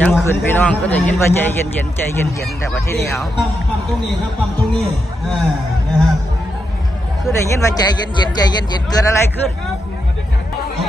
ยังขึ้นพี่น้องก็ได้ยินว่าใจเย็นเย็นๆใจเย็นเย็นๆแต่ว่าที่นี่เอาปั๊มปั๊มตรงนี้ครับปั๊มตรงนี้อ่านะครับคือได้ยินว่าใจเย็นเย็นๆใจเย็นเย็นๆเกิดอะไรขึ้นเอา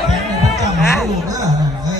แขนในทั้งกำเออ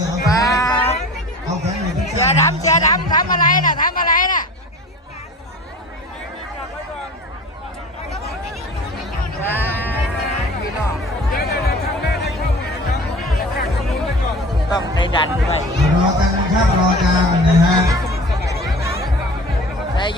เอาแขนในทั้งเสือดำเสือดำทำอะไรน่ะทำอะไรน่ะว้ายพี่น้องต้องได้ดันด้วย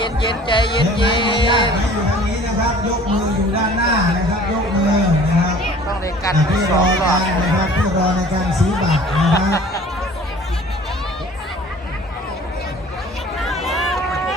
ย็นเย็นใจเย็นเห็เย็นไหมญาตินอยู่ทางนี้นะครับยกมืออยู่ด้านหน้านะครับยกมือนะครับต้องได้กันที่สรอรอกับนนะครับที่รอในการซื้อบัตรนะฮะ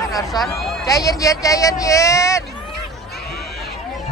ขนาดซ้นใจเย็นเย็นใจเย็นเย็น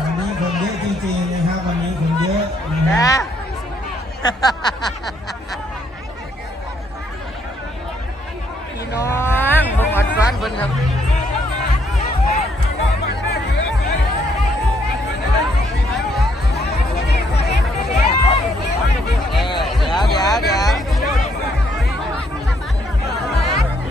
วันนี้คนเยอะจริงๆนะครับวันนี้คนเยอะนะ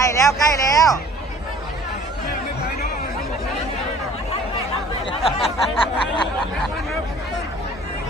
ล้แล้วใกล้แล้ว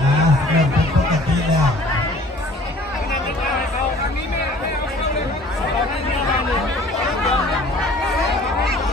อ่าเริ่มเป็นปกติแล้ว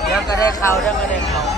เดี๋ยวก็ได้เข่าเดี๋ยวก็ได้เข่า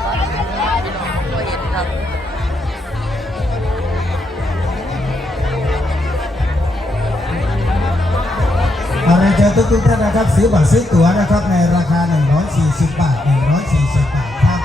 เอาเรียนเชิญทุกท่านนะครับซื้อบัตรซื้อตั๋วนะครับในราคา 140 บาท 140 บาทครับ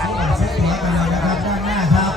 ซื้อบัตรซื้อตั๋วกันเลยนะครับด้านหน้าครับ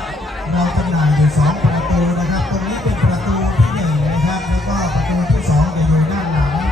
เราจำหน่ายอยู่ 2 ประตูนะครับ ตรงนี้เป็นประตูที่หนึ่งนะครับแล้วก็ประตูที่สองจะอยู่ด้านหลังนะ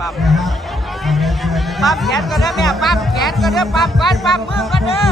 ครับเอาปั๊มแขนก่อนเด้อแม่ปั๊มแขนก่อนเด้อปั๊มก่อนปั๊มมือก่อนเด้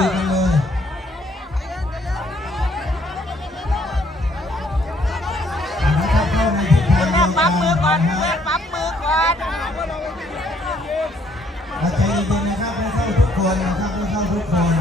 ใจเย็นๆนะครับให้เข้าทุกคนนะครับให้เข้าทุกคน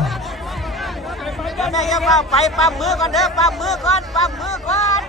คุณแม่ยังว่าไปปั๊มมือก่อนเด้อปั๊มมือก่อนปั๊มมือก่อน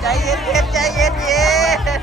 ใจเย็นเย็นๆใจเย็นเย็น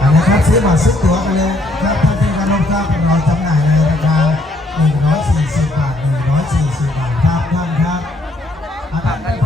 เอาละครับซื้อบัตรซื้อตั๋วกันเลยครับ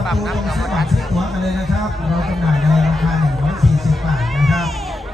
คารในประตูตรงซื้อบัตรซื้อตั๋วกันเลยนะครับ เราจำหน่ายในราคา140 บาทนะครับ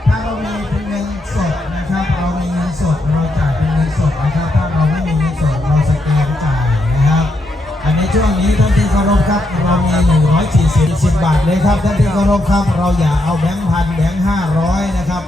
ถ้าเรามีเป็นเงินสดนะครับ เรามีเงินสดเราจ่ายเป็นเงินสดนะครับ ถ้าเราไม่มีเงินสดเราสแกนจ่ายนะครับ อันในช่วงนี้ท่านที่เคารพครับ เรามี 140 10 บาทเลยครับท่านที่เคารพครับ เราอย่าเอาแบงค์พันแบงค์ห้าร้อยนะครับ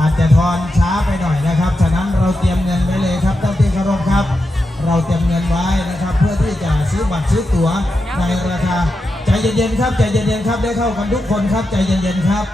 อาจจะทอนช้าไปหน่อยนะครับ ฉะนั้นเราเตรียมเงินไว้เลยครับท่านที่เคารพครับเราเตรียมเงินไว้นะครับ เพื่อที่จะซื้อบัตรซื้อตั๋วในราคาใจ เย็นๆครับใจเย็นๆครับได้เข้ากันทุกคนครับใจเย็นๆครับ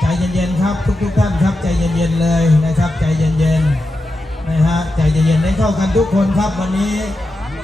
ใจเย็นๆครับทุกๆท่านครับใจเย็นๆเลยนะครับใจเย็นๆนะฮะใจเย็นๆได้เข้ากันทุกคนครับวันนี้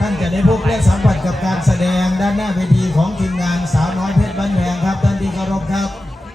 ท่านจะได้พบและสัมผัสกับการแสดงด้านหน้าเวทีของทีมงานสาวน้อยเพชรบ้านแพงครับท่านที่เคารพครับ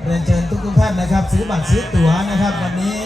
เรียนเชิญทุกๆท่านนะครับ ซื้อบัตรซื้อตั๋วนะครับ วันนี้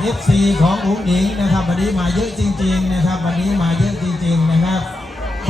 เอฟซีของอุ้งอิงนะครับ วันนี้มาเยอะจริง ๆ นะครับ วันนี้มาเยอะจริง ๆ นะครับ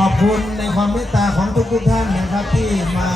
ขอบคุณในความเมตตาของทุกทุกท่านนะครับที่มา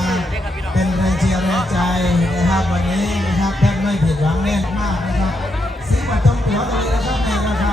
เป็นแรงเชียร์แรงใจนะครับวันนี้นะครับแทบไม่ผิดหวังแน่นมากนะครับซื้อบัตรจองตั๋วกันเลยนะครับในราคา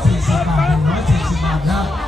140บาท140บาทครับ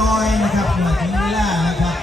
น้อยนะครับเมื่อถึงเวลานะครับ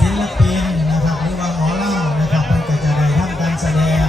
ศิลปินนะครับหรือว่าหมอลำนะครับเพิ่นก็จะได้ทำการแสดง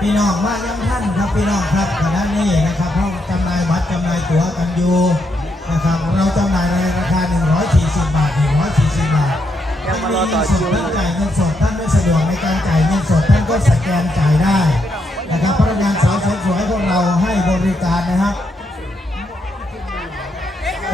พี่น้องมายังท่านครับพี่น้องครับขณะนี้นะครับห้องจำหน่ายบัตรจำหน่ายตั๋วกันอยู่นะครับเราจำหน่ายในราคา 140 บาท140 บาทยังมารอต่อท่านคิวมีเงินสดท่านจ่ายเงินสดท่านไม่สะดวกในการจ่าย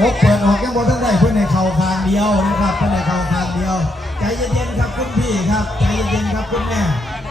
โอ้เปิดออกยังบนทั้งได้เพื่อนในเข่าคางเดียวนะครับ เพื่อนในเข่าคางเดียว ใจเย็นๆครับคุณพี่ครับ ใจเย็นๆครับคุณแม่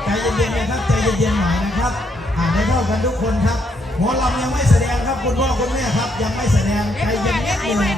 ใจเย็นๆนะครับใจเย็นๆหน่อยนะครับอ่านได้เท่ากันทุกคนครับหมอลำยังไม่แสดงครับคุณพ่อคุณแม่ครับ ยังไม่แสดงใจเย็นนิดหนึ่ง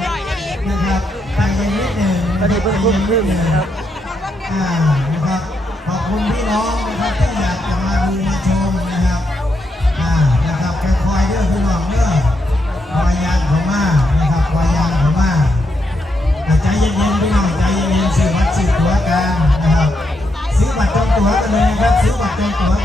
นะครับใจเย็นนิดหนึ่งตอนนี้เพิ่งทุ่มครึ่งนะครับอ่านะครับขอบคุณพี่น้องนะครับที่อยากจะมาดูมา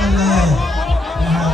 กันเลยนะครับ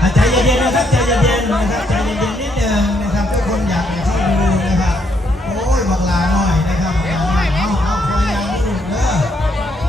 อะใจเย็นๆนะครับใจเย็นๆนะครับใจเย็นๆนิดนึงนะครับทุกคนอยากเข้าดูนะครับโอ้ยบักลาหน่อยนะครับบักลาเอาเอาคอยยานดูเด้อ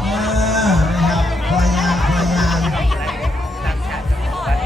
เออนะครับพอยางพอยาง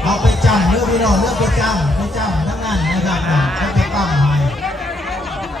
เอาไปจำเรื่องพี่น้องเรื่องไปจำไปจำทั้งนั้นนะครับเขาจะตั้งให้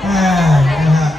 ออนะครับ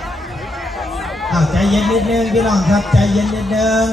เอาใจเย็นนิดนึงพี่น้องครับใจเย็นนิดนึง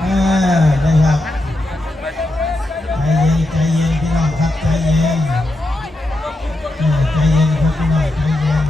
เออนะครับใจเย็นใจเย็นพี่น้องครับใจเย็นเออใจเย็นครับพี่น้องใจเย็น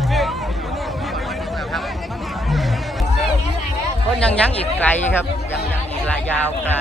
คนยังยังอีกไกลครับยังยังอีกระยาวไกล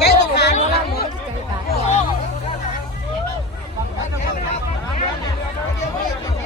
ยายตะคานโบราณ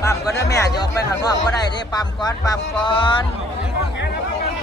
ปั๊ม ก็ได้แม่จะออกไปข้างนอกก็ได้ได้ปั๊มก้อนปั๊มก้อน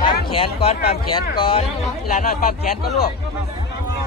ปั๊มแขนก้อนปั๊มแขนก้อนหลานน้อยปั๊มแขนก็ลูก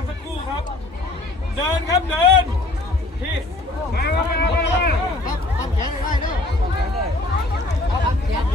สักครู่ครับ เดินครับเดินพี่มามามามาม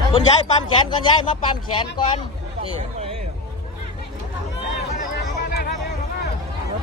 าคุณยายปั๊มแขนก่อนยายมาปั๊มแขนก่อนนี่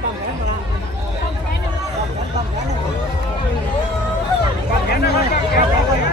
บ่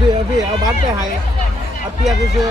พี่เอาพี่เอาบัตรไปให้เอาเปียกคือ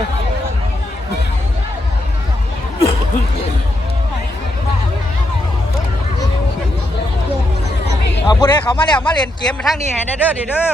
เอาผู้ใดเขามาแล้วมาเล่นเกมทางนี้ให้ได้เด้อดิเด้อ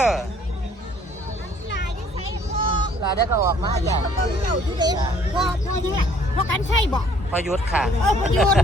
ลายที่ใช้พอลาได้ก็ออกมาจ้ะเจ้าอยู่เด้พอพอยังไงพอกันใช่บอกพอยุทธค่ะ เออพอยุด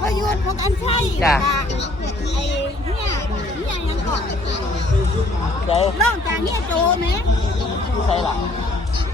พอยุดพอกันใช่จ้ะไอ้เนี่ย เนี่ยยังก่อนเดี๋ยวนอกจากเนี่ยโจไหมใช่หลัง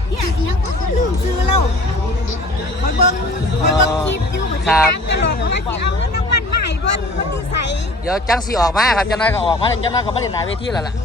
เนี่ยยังก็ลืมซื้อแล้วมาเบิ่งมาเบิ่งคลิปอยู่มาติดตามตลอดว่าสิเอาน้ำมันมาให้เพิ่นเพิ่นที่ใส่เดี๋ยวจังสีออกมาครับจังน้อยก็ออกมาจังน้อยก็มาเล่นหน้าเวทีแล้วล่ะ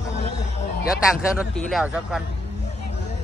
เดี๋ยวตั้งเครื่องดนตรีแล้วสักก่อน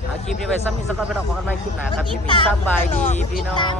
เอาคลิปนี้ไปซ้ำนี้สักก่อนไปดอกของกันไหมคลิปหน้าครับคลิปนี้สบายดีพี่น้อง